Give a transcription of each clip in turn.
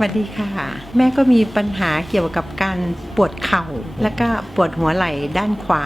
สวัสดีค่ะ แม่ก็มีปัญหาเกี่ยวกับการปวดเข่า แล้วก็ปวดหัวไหล่ด้านขวา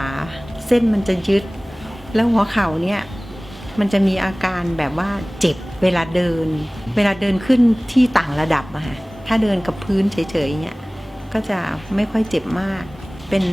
เส้นมันจะยึด แล้วหัวเข่าเนี่ยมันจะมีอาการแบบว่าเจ็บเวลาเดิน เวลาเดินขึ้นที่ต่างระดับอะค่ะถ้าเดินกับพื้นเฉยๆเนี่ยก็จะไม่ค่อยเจ็บมาก เป็น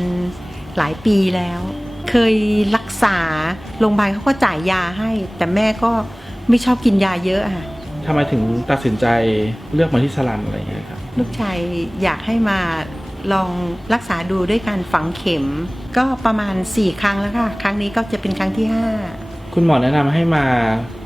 หลายปีแล้ว เคยรักษาโรงพยาบาลเขาก็จ่ายยาให้ แต่แม่ก็ไม่ชอบกินยาเยอะอะค่ะ ทำไมถึงตัดสินใจเลือกมาที่สลันอะไรอย่างเงี้ยครับ ลูกชายอยากให้มาลองรักษาดูด้วยการฝังเข็ม ก็ประมาณ 4 ครั้งแล้วค่ะ ครั้งนี้ก็จะเป็นครั้งที่ คุณหมอแนะนำให้มา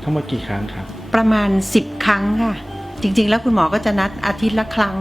ทั้งหมดกี่ครั้งครับ 5 ประมาณ 10 ครั้งค่ะ จริงๆ แล้วคุณหมอก็จะนัดอาทิตย์ละครั้ง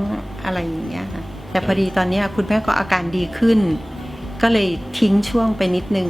อะไรอย่างเงี้ยค่ะแต่พอดีตอนเนี้ยคุณแม่ก็อาการดีขึ้น ก็เลยทิ้งช่วงไปนิดนึง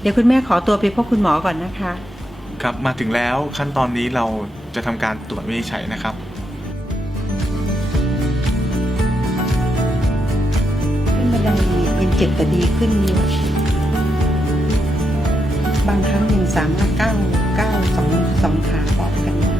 เดี๋ยวคุณแม่ขอตัวไปพบคุณหมอก่อนนะคะ ครับมาถึงแล้วขั้นตอนนี้เรา จะทำการตรวจวินิจฉัยนะครับขึ้นบันไดยังเจ็บแต่ดีขึ้นเยอะบางครั้งยังสามารถก้าวก้าวสองสองขาออกกันได้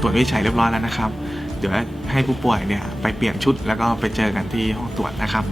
ตรวจวินิจฉัยเรียบร้อยแล้วนะครับ เดี๋ยวให้ผู้ป่วยเนี่ยไปเปลี่ยนชุดแล้วก็ไปเจอกันที่ห้องตรวจนะครับ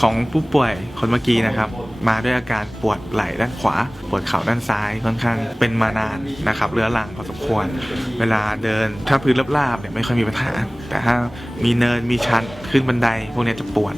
ของผู้ป่วยคนเมื่อกี้นะครับ มาด้วยอาการปวดไหล่ด้านขวา ปวดเข่าด้านซ้ายค่อนข้างเป็นมานานนะครับเรื้อรังพอสมควร เวลาเดินถ้าพื้นราบๆเนี่ยไม่ค่อยมีปัญหา แต่ถ้ามีเนินมีชันขึ้นบันไดพวกนี้จะปวด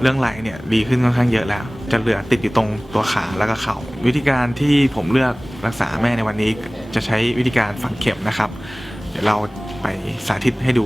เรื่องไหล่เนี่ยดีขึ้นค่อนข้างเยอะแล้ว จะเหลือติดอยู่ตรงตัวขาแล้วก็เข่าวิธีการที่ผมเลือกรักษาแม่ในวันนี้ จะใช้วิธีการฝังเข็มนะครับ เดี๋ยวเราไปสาธิตให้ดู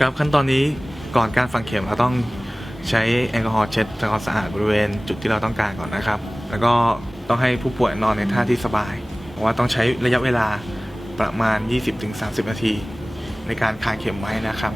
ครับขั้นตอนนี้ก่อนการฝังเข็มเราต้อง ใช้แอลกอฮอล์เช็ดทำความสะอาดบริเวณจุดที่เราต้องการก่อนนะครับ แล้วก็ต้องให้ผู้ป่วยนอนในท่าที่สบาย เพราะว่าต้องใช้ระยะเวลาประมาณ 20-30 นาที ในการคายเข็มไว้นะครับ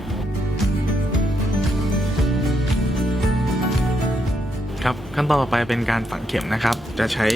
ครับขั้นตอนต่อไปเป็นการฝังเข็มนะครับ จะใช้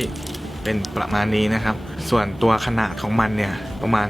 เป็นประมาณนี้นะครับ ส่วนตัวขนาดของมันเนี่ย ประมาณ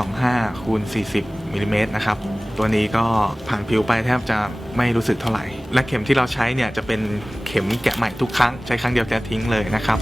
0.25 คูณ 40มิลลิเมตรนะครับ ตัวนี้ก็ผ่านผิวไปแทบจะไม่รู้สึกเท่าไหร่ และเข็มที่เราใช้เนี่ยจะเป็นเข็มแกะใหม่ทุกครั้ง ใช้ครั้งเดียวจะทิ้งเลยนะครับ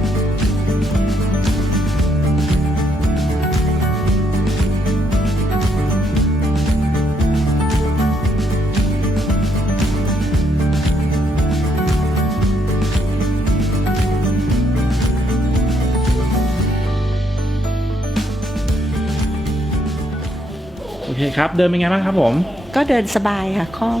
อเคครับ เดินเป็นไงบ้างครับผม ก็เดินสบายค่ะคล่อง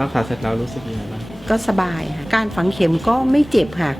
รักษาเสร็จแล้วรู้สึกยังไงบ้างก็สบายค่ะการฝังเข็มก็ไม่เจ็บค่ะ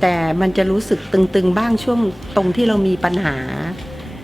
แต่มันจะรู้สึกตึงๆบ้างช่วงตรงที่เรามีปัญหา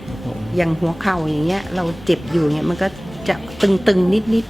ครับผมอย่างหัวเข่าอย่างเงี้ย เราเจ็บอยู่เนี่ยมันก็จะตึงๆนิด